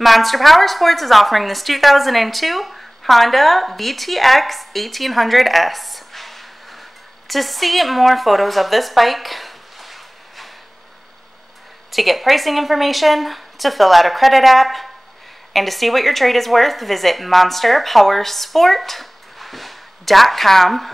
Monster Power Sports is offering this 2002 Honda VTX 1800S. To see more photos of this bike, to get pricing information, to fill out a credit app, and to see what your trade is worth, visit monsterpowersport.com.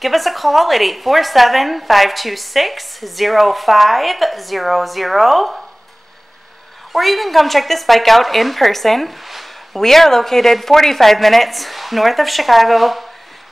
Give us a call at 847 526 0500 or you can come check this bike out in person. We are located 45 minutes north of Chicago,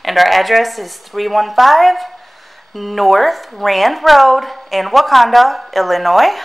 and our address is 315 North Rand Road in Wauconda, Illinois.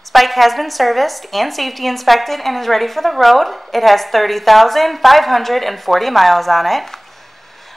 This bike has been serviced and safety inspected and is ready for the road. It has 30,540 miles on it.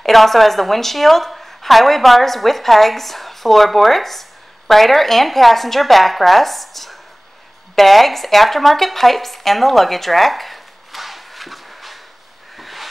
It also has the windshield, highway bars with pegs, floorboards, rider and passenger backrests, bags, aftermarket pipes, and the luggage rack.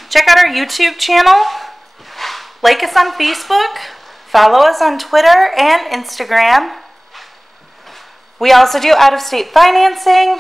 Check out our YouTube channel. Like us on Facebook. Follow us on Twitter and Instagram. We also do out-of-state financing.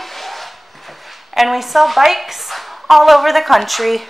And we sell bikes all over the country.